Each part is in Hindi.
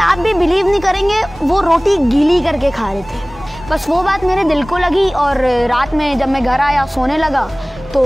आप भी बिलीव नहीं करेंगे वो रोटी गीली करके खा रहे थे। बस वो बात मेरे दिल को लगी और रात में जब मैं घर आया सोने लगा तो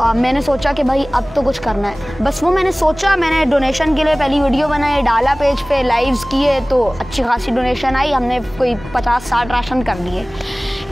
आ, मैंने सोचा कि भाई अब तो कुछ करना है। बस वो मैंने सोचा मैंने डोनेशन के लिए पहली वीडियो बनाई डाला पेज पे लाइव्स किए तो अच्छी खासी डोनेशन आई हमने कोई पचास साठ राशन कर दिए।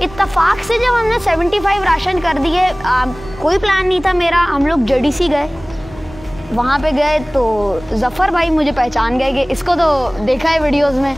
इतफाक़ से जब हमने सेवेंटी फाइव राशन कर दिए कोई प्लान नहीं था मेरा हम लोग जे गए। वहाँ पे गए तो जफ़र भाई मुझे पहचान गए कि इसको तो देखा है वीडियोस में।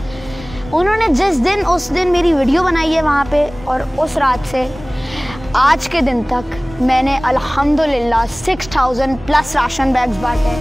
उन्होंने जिस दिन, उस दिन मेरी वीडियो बनाई है वहाँ पे और उस रात से आज के दिन तक मैंने अल्हम्दुलिल्लाह six thousand plus ration bags बांटे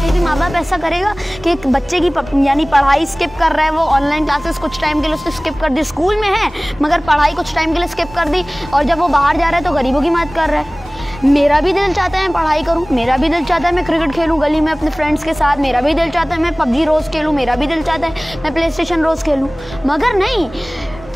मेरी माँ बाप ऐसा करेगा कि एक बच्चे की यानी पढ़ाई स्किप कर रहा है, वो ऑनलाइन क्लासेस कुछ टाइम के लिए उसने स्किप कर दी। स्कूल में है, मगर पढ़ाई कुछ टाइम के लिए स्किप कर दी और जब वो बाहर जा रहा है तो गरीबों की मदद कर रहा है। मेरा भी दिल चाहता है पढ़ाई करूँ, मेरा भी दिल चाहता है मैं क्रिकेट खेलूं, गली में अपने फ्रेंड्स के साथ, मेरा भी दिल चाहता है मैं पबजी रोज़ खेलूं, मेरा भी दिल चाहता है मैं प्ले स्टेशन रोज़ खेलूं। मगर नहीं,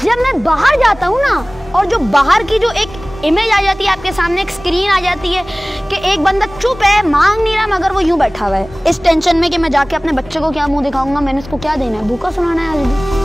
जब मैं बाहर जाता हूँ ना, और जो बाहर की जो एक इमेज आ जाती है आपके सामने, एक स्क्रीन आ जाती है कि एक बंदा चुप है, मांग नहीं रहा, मगर वो यूँ बैठा हुआ है। इस टेंशन में कि मैं जाके अपने बच्चे को क्या मुँह दिखाऊँगा, मैंने इसको क्या देना है? भूखा सुनाना है आज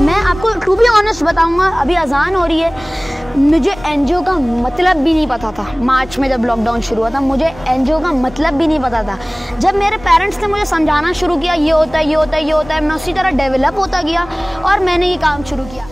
मैं आपको टू बी ऑनेस्ट बताऊँगा, अभी अजान हो रही है मुझे एनजीओ का मतलब भी नहीं पता था। मार्च में जब लॉकडाउन शुरू हुआ था, मुझे एनजीओ का मतलब भी नहीं पता था। जब मेरे पेरेंट्स ने मुझे समझाना शुरू किया, ये होता है, ये होता है, ये होता है, मैं उसी तरह डेवलप होता गया और मैंने ये काम शुरू किया।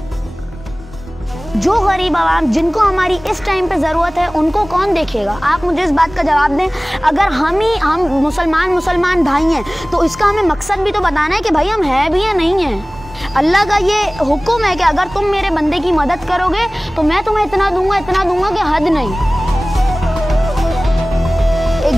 जो गरीब आवाम जिनको हमारी इस टाइम पे ज़रूरत है, उनको कौन देखेगा? आप मुझे इस बात का जवाब दें, अगर हम ही, हम मुसलमान मुसलमान भाई हैं तो इसका हमें मकसद भी तो बताना है कि भाई हम हैं भी या नहीं हैं। अल्लाह का ये हुक्म है कि अगर तुम मेरे बंदे की मदद करोगे तो मैं तुम्हें इतना दूँगा इतना दूँगा कि हद नहीं।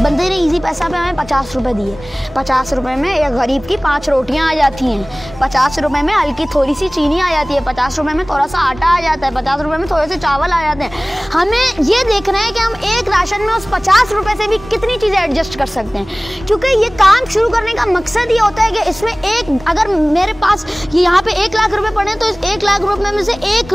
बंदे ने इजी पैसा पे हमें पचास रुपए दिए। पचास रुपए में एक गरीब की पाँच रोटियाँ आ जाती हैं। पचास रुपए में हल्की थोड़ी सी चीनी आ जाती है। पचास रुपए में थोड़ा सा आटा आ जाता है। पचास रुपए में थोड़े से चावल आ जाते हैं। हमें ये देखना है कि हम एक राशन में उस पचास रुपए से भी कितनी चीज़ें एडजस्ट कर सकते हैं। क्योंकि ये काम शुरू करने का मकसद ये होता है कि इसमें एक, अगर मेरे पास यहाँ पे एक लाख रुपए पड़े तो इस एक लाख रुपए में से एक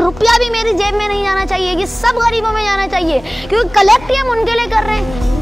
रुपया भी मेरी जेब में नहीं जाना चाहिए। कि सब गरीबों में जाना चाहिए। क्योंकि कलेक्ट ही हम उनके लिए कर रहे हैं।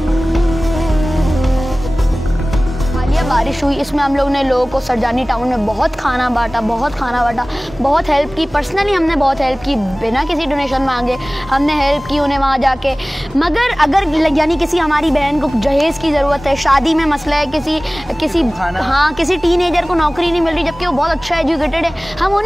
बारिश हुई। इसमें हम लोग ने लोगों को सरजानी टाउन में बहुत खाना बांटा बहुत खाना बांटा बहुत हेल्प की। पर्सनली हमने बहुत हेल्प की बिना किसी डोनेशन मांगे। हमने हेल्प की उन्हें वहाँ जाके। मगर अगर यानी किसी हमारी बहन को जहेज़ की ज़रूरत है शादी में मसला है किसी किसी हाँ किसी टीन को नौकरी नहीं मिल रही जबकि वो बहुत अच्छा एजुकेटेड है हम उन्हें